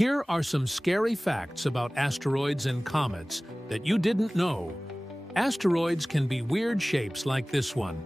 Here are some scary facts about asteroids and comets that you didn't know. Asteroids can be weird shapes like this one.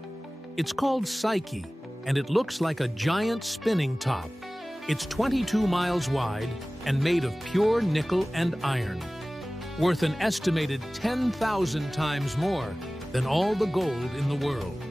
It's called Psyche, and it looks like a giant spinning top. It's 22 miles wide and made of pure nickel and iron, worth an estimated 10,000 times more than all the gold in the world.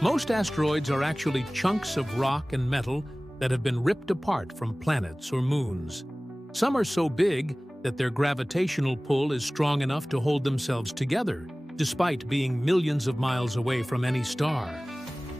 Most asteroids are actually chunks of rock and metal that have been ripped apart from planets or moons. Some are so big that their gravitational pull is strong enough to hold themselves together, despite being millions of miles away from any star.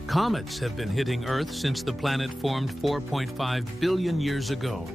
Comets have been hitting Earth since the planet formed 4.5 billion years ago.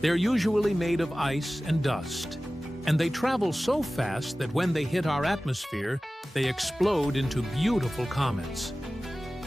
They're usually made of ice and dust, and they travel so fast that when they hit our atmosphere, they explode into beautiful comets.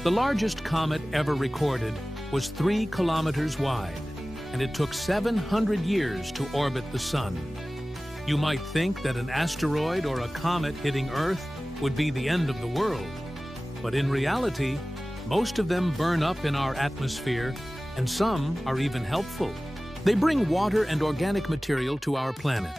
The largest comet ever recorded was 3 kilometers wide and it took 700 years to orbit the Sun. You might think that an asteroid or a comet hitting Earth would be the end of the world, but in reality, most of them burn up in our atmosphere, and some are even helpful. They bring water and organic material to our planet,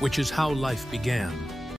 which is how life began.